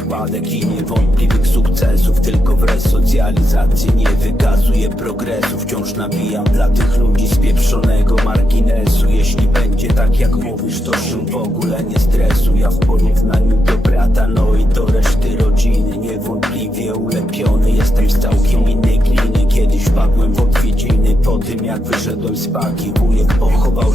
przypadek i niewątpliwych sukcesów. Tylko w resocjalizacji nie wykazuję progresu. Wciąż nabijam dla tych ludzi spieprzonego marginesu. Jeśli będzie tak jak mówisz, to się w ogóle nie stresu Ja w porównaniu do brata, no i do reszty rodziny Niewątpliwie ulepiony. Jestem z całkiem innej gliny. Kiedyś wpadłem w odwiedziny po tym jak wyszedłem z paki. Wujek pochował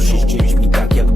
się z dziećmi tak jak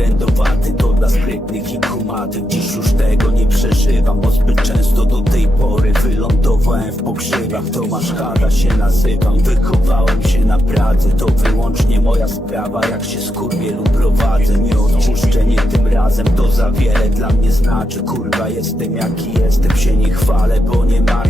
był trendowaty To dla sprytnych i kumatych Dziś już tego nie przeżywam Bo zbyt często do tej pory wylądowałem w pokrzywach. Tomasz Hada się nazywam Wychowałem się na Pradze. To wyłącznie moja sprawa Jak się skurwielu prowadzę. Nie odpuszczę nie tym razem To za wiele dla mnie znaczy. Kurwa jestem jaki jestem Się nie chwalę bo nie Nienawidzę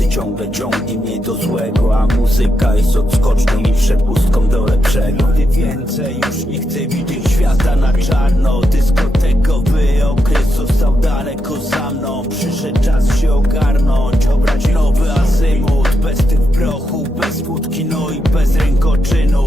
pracy Ciągle ciągnie mnie do złego A muzyka jest odskocznią i przepustką do lepszego. Gdy więcej już nie chcę widzieć świata na czarno Dyskotekowy okres został daleko za mną. Przyszedł czas się ogarnąć Obrać nowy azymut. Bez tych prochu, bez wódki No i bez rękoczynu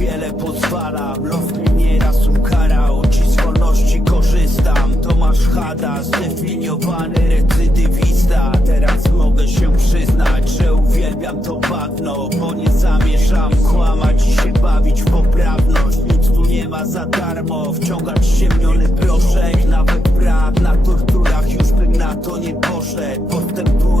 bagno Bo nie zamierzam kłamać i się bawić w poprawność. Nic tu nie ma za darmo Wciągać ściemniony proszek. Nawet brat na torturach już bym na to nie poszedł. Postępuję